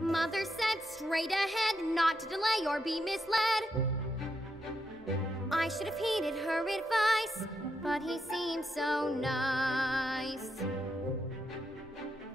Mother said straight ahead, not to delay or be misled. I should have heeded her advice, but he seemed so nice.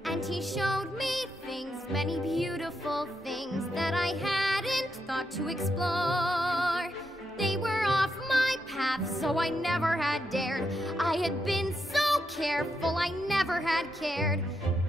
And he showed me things, many beautiful things that I hadn't thought to explore. They were off my path, so I never had dared. I had been so careful, I never had cared.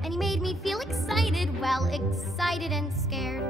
And he made me feel excited, well, excited and scared.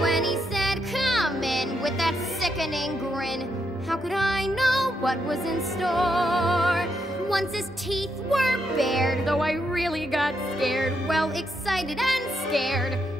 When he said, Come in, with that sickening grin, how could I know what was in store? Once his teeth were bared, though I really got scared, well, excited and scared.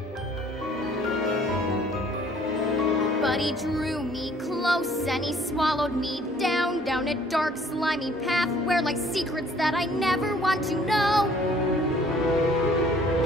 But he drew me close and he swallowed me down, down a dark, slimy path where lie secrets that I never want to know.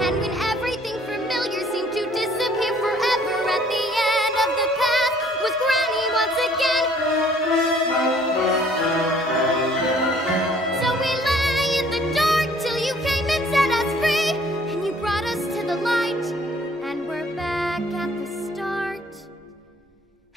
And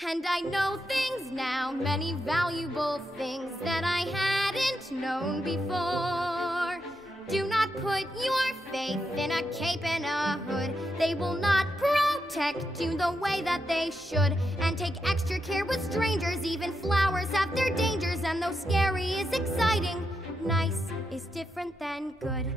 And I know things now, many valuable things that I hadn't known before. Do not put your faith in a cape and a hood. They will not protect you the way that they should. And take extra care with strangers. Even flowers have their dangers. And though scary is exciting, nice is different than good.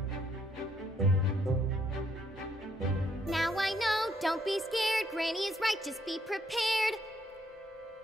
Now I know, don't be scared. Granny is right, just be prepared.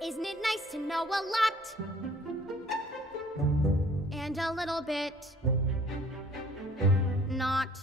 Isn't it nice to know a lot? And a little bit not.